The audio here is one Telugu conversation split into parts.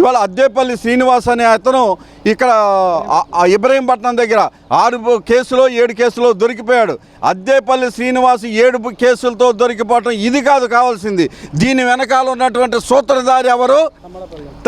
ఇవాళ అద్దేపల్లి శ్రీనివాస్ అనే అతను ఇక్కడ ఇబ్రహీంపట్నం దగ్గర ఆరు కేసులో ఏడు కేసులో దొరికిపోయాడు. అద్దేపల్లి శ్రీనివాస్ ఏడు కేసులతో దొరికిపోవటం ఇది కాదు కావాల్సింది. దీని వెనకాల ఉన్నటువంటి సూత్రధారి ఎవరు?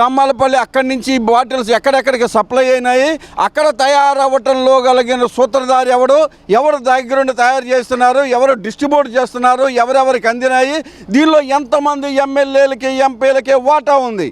తమ్మలపల్లి అక్కడి నుంచి బాటిల్స్ ఎక్కడెక్కడికి సప్లై అయినాయి. అక్కడ తయారవ్వటంలో కలిగిన సూత్రధారి ఎవడు? ఎవరు దగ్గరుండి తయారు చేస్తున్నారు? ఎవరు డిస్ట్రిబ్యూట్ చేస్తున్నారు? ఎవరెవరికి అందినాయి? దీనిలో ఎంతమంది ఎమ్మెల్యేలకి ఎంపీలకి వాటా ఉంది?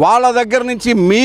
వాళ్ళ దగ్గర నుంచి మీ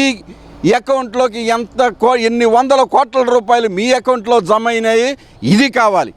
అకౌంట్లోకి ఎంత కో ఎన్ని వందల కోట్ల రూపాయలు మీ అకౌంట్లో జమ అయినాయి ఇది కావాలి.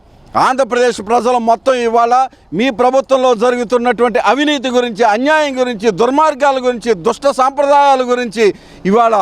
ఆంధ్రప్రదేశ్ ప్రజలు మొత్తం ఇవాళ మీ ప్రభుత్వంలో జరుగుతున్నటువంటి అవినీతి గురించి అన్యాయం గురించి దుర్మార్గాల గురించి దుష్ట సాంప్రదాయాల గురించి ఇవాళ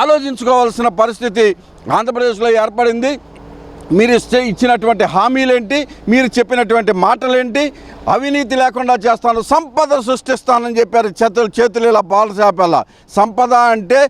ఆలోచించుకోవాల్సిన పరిస్థితి ఆంధ్రప్రదేశ్లో ఏర్పడింది. మీరు ఇచ్చే ఇచ్చినటువంటి హామీలేంటి? మీరు చెప్పినటువంటి మాటలేంటి? అవినీతి లేకుండా చేస్తాను సంపద సృష్టిస్తానని చెప్పారు చేతులు చేతులు ఇలా బాల్ చేపల సంపద అంటే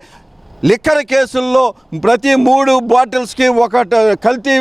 లిక్కర్ కేసుల్లో ప్రతి మూడు బాటిల్స్కి ఒక కల్తీ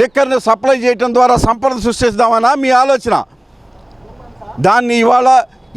లిక్కర్ని సప్లై చేయటం ద్వారా సంపద సృష్టిస్తామనా మీ ఆలోచన. దాన్ని ఇవాళ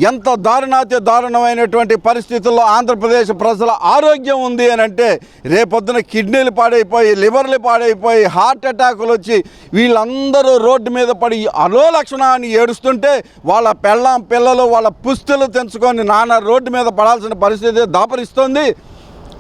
ఎంత దారుణాతి దారుణమైనటువంటి పరిస్థితుల్లో ఆంధ్రప్రదేశ్ ప్రజల ఆరోగ్యం ఉంది అని అంటే రేపొద్దున కిడ్నీలు పాడైపోయి లివర్లు పాడైపోయి హార్ట్ అటాకులు వచ్చి వీళ్ళందరూ రోడ్డు మీద పడి అలో లక్షణ అని ఏడుస్తుంటే వాళ్ళ పెళ్ళాం పిల్లలు వాళ్ళ పుస్తులు తెంచుకొని నాన్న రోడ్డు మీద పడాల్సిన పరిస్థితి దాపరిస్తుంది.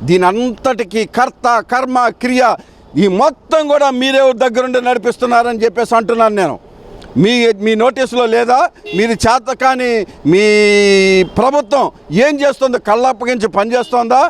దీని అంతటికి కర్త కర్మ క్రియ ఈ మొత్తం కూడా మీరే దగ్గరుండి నడిపిస్తున్నారని చెప్పేసి అంటున్నాను నేను. మీ మీ నోటీసులో లేదా? మీరు చేత కానీ మీ ప్రభుత్వం ఏం చేస్తుంది? కళ్ళప్పగించి పనిచేస్తోందా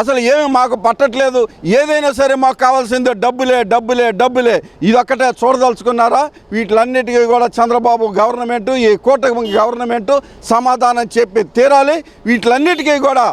అసలు ఏమి మాకు పట్టట్లేదు. ఏదైనా సరే మాకు కావాల్సిందే డబ్బులే డబ్బులే డబ్బులే. ఇదొక్కటే చూడదలుచుకున్నారా? వీటిలన్నిటికీ కూడా చంద్రబాబు గవర్నమెంటు ఈ కూటమి గవర్నమెంటు సమాధానం చెప్పి తీరాలి. వీటిలన్నిటికీ కూడా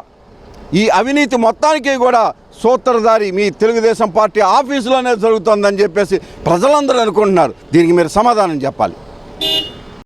ఈ అవినీతి మొత్తానికి కూడా సూత్రధారి మీ తెలుగుదేశం పార్టీ ఆఫీసులోనే జరుగుతుందని చెప్పేసి ప్రజలందరూ అనుకుంటున్నారు. దీనికి మీరు సమాధానం చెప్పాలి.